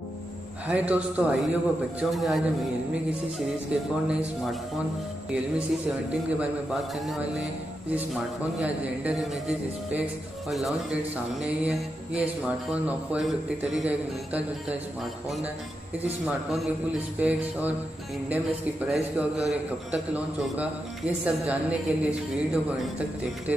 you हाय दोस्तों, आइए वो बच्चों में, आज हम रियलमी किसी सीरीज़ के और नए स्मार्टफ़ोन रियलमी सी सेवनटीन के बारे में बात करने वाले हैं। इस स्मार्टफ़ोन की आज जेंडर इमेजेस स्पेक्स और लॉन्च डेट सामने आई है। ये smartphone Oppo I fifty three का एक मिलता जुलता स्मार्टफ़ोन है। इस स्मार्टफ़ोन के फुल स्पेक्स और इंडिया में इसकी प्राइस क्या होगी और ये कब तक लॉन्च होगा, ये सब जानने के लिए इस वीडियो को अंत तक देखते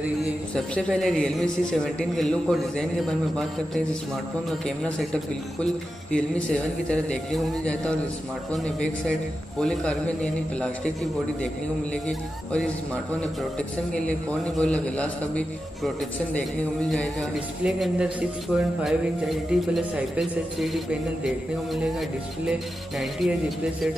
रहिए। सबसे पहले रियलमी सी सेवनटीन के लुक और डिज़ाइन के बारे में बात करते हैं। इस स्मार्टफ़ोन का कैमरा सेटअप बिल्कुल रियलमी सेवन की तरह देखने को मिल जाता है और स्मार्टफ़ोन में बैक साइड पोलिकार्बन यानी प्लास्टिक की बॉडी देखने को मिलेगी और इस स्मार्टफ़ोन में प्रोटेक्शन के लिए कौन बोला ग्लास का भी प्रोटेक्शन देखने को मिल जाएगा। डिस्प्ले के अंदर 6.5 inch H D plus IPS H panel देखने को मिलेगा। डिस्प्ले 90 एच रिप्लेस सेट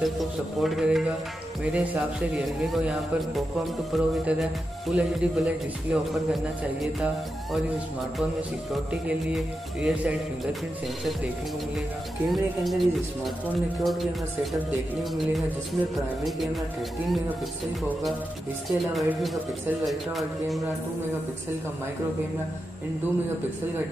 तक को सपोर्ट करेगा। मेरे हिसाब से रियलमी को यहाँ पर पोकॉम टू प्रो की तरह full H D plus display offer करना चाहिए था और इस स्मार्टफ़ोन में सिक्योरिटी के लिए रियर साइड फिंगरप्रिंट सेंसर देखने को मिलेगा। कैमरे के अंदर इस स्मार्टफ़ोन में क्योर कैमरा सेटअप देखने को मिलेगा, जिसमें primary camera thirteen mega pixel का होगा। इसके अलावा एट मेगा पिक्सल का ultra wide camera two mega pixel का micro camera and two mega pixel का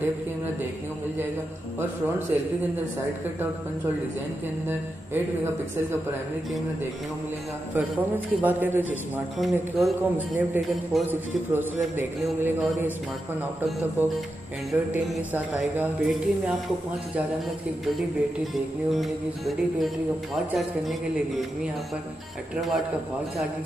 डेप कैमरा देखने को मिल जाएगा। और फ्रंट सेल्फी के अंदर साइड कट आउट पंच और डिज़ाइन के अंदर एट मेगा पिक्सल का प्राइमरी कैमरा देखने को मिलेगा। परफॉर्मेंस की बात करें तो स्मार्टफ़ोन में क्योलकॉम स्नैपड्रैगन 460 प्रोसेसर देखने को मिलेगा और ये smartphone out of the box Android ten के साथ आएगा। बैटरी में आपको पाँच हज़ार एम एच की बड़ी बैटरी देखने को मिलेगी इस बड़ी बैटरी को फास्ट चार्ज करने के लिए रियलमी यहाँ पर अठारह वाट का फास्ट चार्जिंग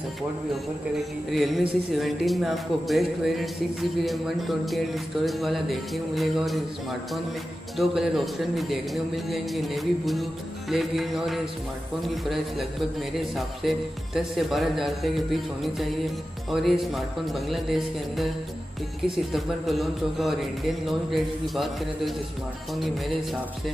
सपोर्ट भी ऑफ़र करेगी। रियलमी सी सेवेंटीन में आपको best variant six G B RAM one twenty eight storage वाला देखने को मिलेगा और स्मार्टफ़ोन में दो कलर ऑप्शन भी देखने को मिल जाएँगे नेवी ब्लू ब्लैक ग्रीन और ये स्मार्टफ़ोन की प्राइस लगभग मेरे हिसाब से दस से बारह हज़ार रुपये के बीच होनी चाहिए। और ये स्मार्टफ़ोन बांग्लादेश के अंदर इक्कीस सितंबर को लॉन्च होगा और इंडियन लॉन्च डेट की बात करें तो इस स्मार्टफ़ोन की मेरे हिसाब से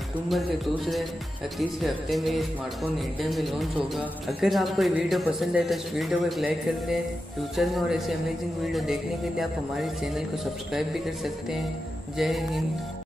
अक्टूबर के दूसरे या तीसरे हफ़्ते में ये स्मार्टफ़ोन इंडिया में लॉन्च होगा। अगर आपको ये वीडियो पसंद आए तो इस वीडियो को एक लाइक कर दें फ्यूचर में और ऐसे अमेजिंग वीडियो देखने के लिए आप हमारे चैनल को सब्सक्राइब भी कर सकते हैं। जय हिंद।